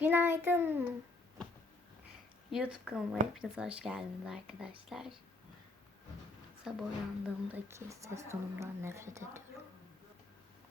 Günaydın. YouTube kanalıma hepiniz hoş geldiniz arkadaşlar. Sabah uyandığımdaki ses tonumdan nefret ediyorum.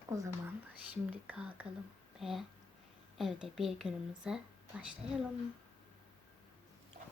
O zaman şimdi kalkalım ve evde bir günümüze başlayalım.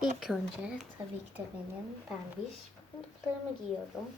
İlk önce tabii ki de benim pembiş pamuklarımı giyiyorum.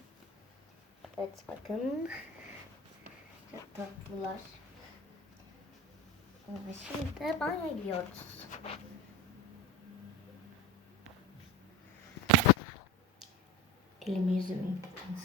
Evet bakın. Çok tatlılar. Şimdi de banyoya gidiyoruz. Elimi yüzümü yıkadım.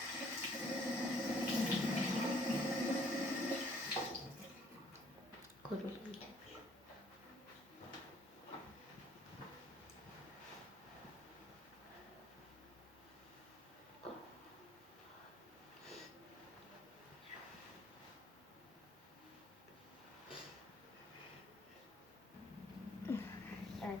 Evet.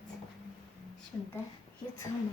Şimdi de yatağımı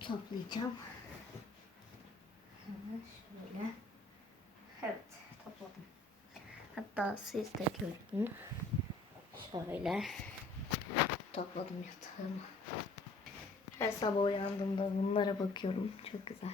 toplayacağım. Hemen şöyle. Evet topladım. Hatta siz de görün. Şöyle topladım yatağımı. Her sabah uyandığımda bunlara bakıyorum. Çok güzel.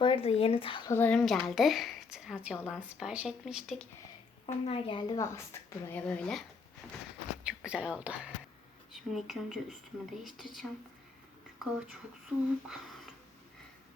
Bu arada yeni tablolarım geldi. Trendyol'dan sipariş etmiştik. Onlar geldi ve astık buraya böyle. Güzel oldu. Şimdi ilk önce üstümü değiştireceğim. Çünkü hava çok soğuk.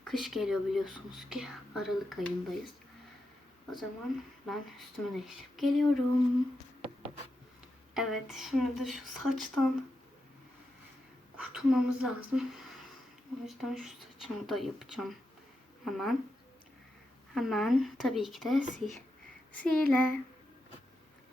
Kış geliyor biliyorsunuz ki. Aralık ayındayız. O zaman ben üstümü değiştirip geliyorum. Evet şimdi de şu saçtan kurtulmamız lazım. O yüzden şu saçımı da yapacağım. Hemen. Hemen tabii ki de sil. Sile.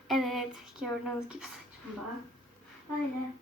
Evet gördüğünüz gibi saçım da böyle.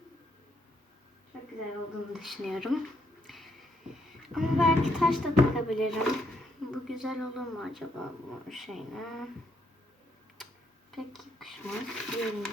Çok güzel olduğunu düşünüyorum. Ama belki taş da takabilirim. Bu güzel olur mu acaba bu şeyine? Pek yakışmaz. Diyelim.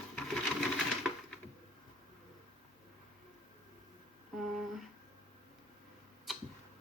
Hmm.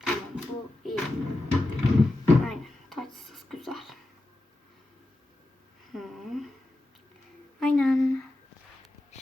Tamam bu iyi. Aynen taçsız güzel. Hmm. Aynen.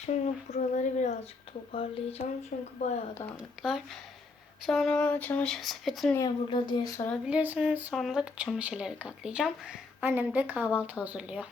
Şimdi buraları birazcık toparlayacağım çünkü bayağı dağınıklar. Sonra çamaşır sepeti niye burada diye sorabilirsiniz. Sonra da çamaşırları katlayacağım. Annem de kahvaltı hazırlıyor.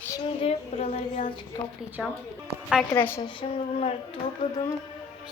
Şimdi buraları birazcık toplayacağım. Arkadaşlar şimdi bunları topladım.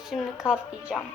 Şimdi katlayacağım.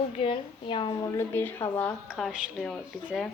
Bugün yağmurlu bir hava karşılıyor bizi.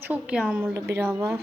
Çok yağmurlu bir hava.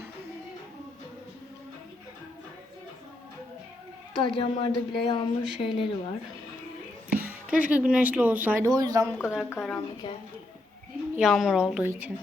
Dalyanlarda bile yağmur şeyleri var. Keşke güneşli olsaydı. O yüzden bu kadar karanlık ev. Yağmur olduğu için.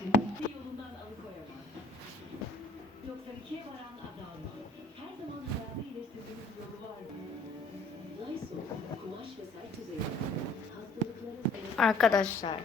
Arkadaşlar.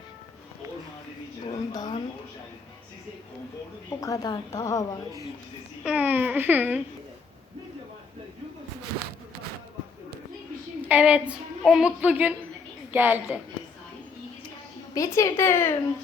Bundan bu kadar daha var. evet, o mutlu gün geldi. Bitirdim.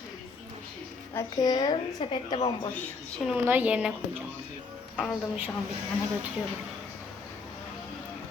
Bakın sepette bomboş. Şimdi bunları yerine koyacağım. Aldım şu an bir tane götürüyorum.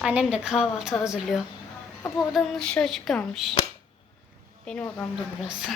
Annem de kahvaltı hazırlıyor. Ha, bu odanın ışığı açık kalmış. Benim odam da burası.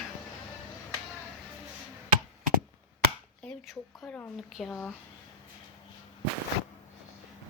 Ev çok karanlık ya.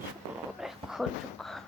Şunu oraya koyduk.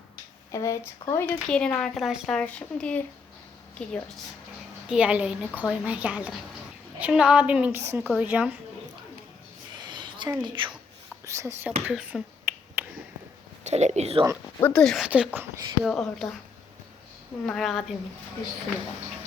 Evet koyduk yerine arkadaşlar. Şimdi gidiyoruz. Diğerlerini koymaya geldim. Şimdi abiminkisini koyacağım. Sen de çok ses yapıyorsun. Televizyon vıdır vıdır konuşuyor orada. Bunlar abimin sürü var.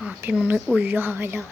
Abim onu uyuyor hala.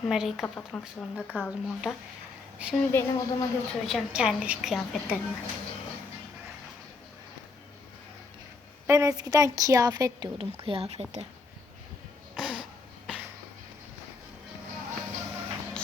Kamerayı kapatmak zorunda kaldım orada. Şimdi benim odama götüreceğim kendi kıyafetlerimi. Ben eskiden kıyafet diyordum kıyafete.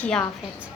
kıyafet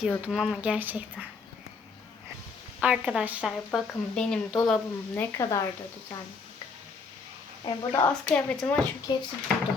diyordum ama gerçekten Arkadaşlar bakın benim dolabım ne kadar da düzenli. Bakın. E, burada az kıyafetim var çünkü hepsi burada.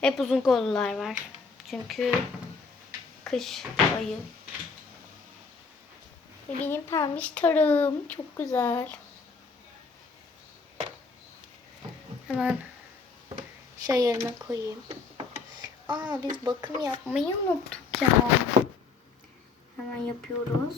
Hep uzun kollular var. Çünkü kış ayı. Benim pembiş tarım. Çok güzel. Hemen şey yerine koyayım. Aa biz bakım yapmayı unuttuk ya. Hemen yapıyoruz.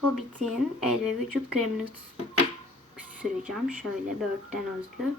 Hobbit'in el ve vücut kremini süreceğim. Şöyle Börk'ten özgü.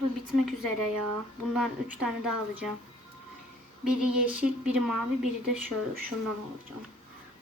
Bu bitmek üzere ya. Bundan 3 tane daha alacağım. Biri yeşil, biri mavi, biri de şöyle şundan alacağım.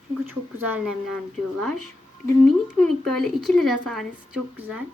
Çünkü çok güzel nemlendiriyorlar. Bir de minik minik böyle 2 lira tanesi çok güzel.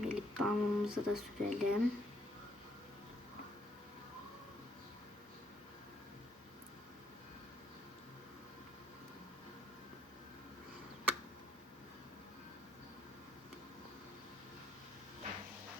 Şimdi lip balmımızı da sürelim.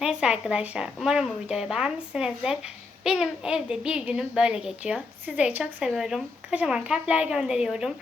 Neyse arkadaşlar umarım bu videoyu beğenmişsinizdir. Benim evde bir günüm böyle geçiyor. Sizleri çok seviyorum. Kocaman kalpler gönderiyorum.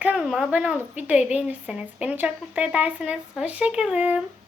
Kanalıma abone olup videoyu beğenirseniz beni çok mutlu edersiniz. Hoşçakalın.